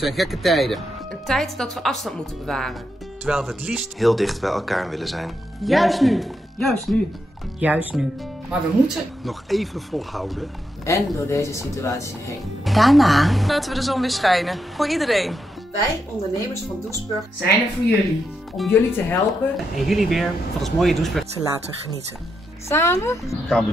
zijn gekke tijden. Een tijd dat we afstand moeten bewaren. Terwijl we het liefst heel dicht bij elkaar willen zijn. Juist nu. Juist nu. Juist nu. Maar we moeten. Nog even volhouden. En door deze situatie heen. Daarna Laten we de zon weer schijnen. Voor iedereen. Wij, ondernemers van Doesburg, Zijn er voor jullie. Om jullie te helpen. En jullie weer van ons mooie Doesburg. Te laten genieten. Samen? gaan we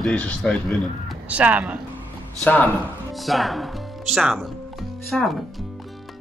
deze strijd winnen. Samen. Samen. Samen. Samen. Samen.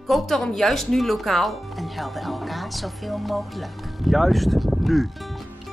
Koop daarom juist nu lokaal en helpen elkaar zoveel mogelijk. Juist nu.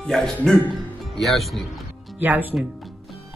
Juist nu. Juist nu. Juist nu.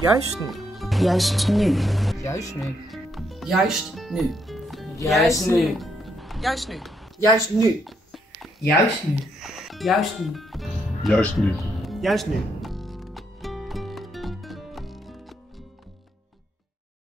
Juist nu. Juist nu. Juist nu. Juist nu. Juist nu. Juist nu. juist nu. Juist nu. Juist nu. Juist nu. Juist nu.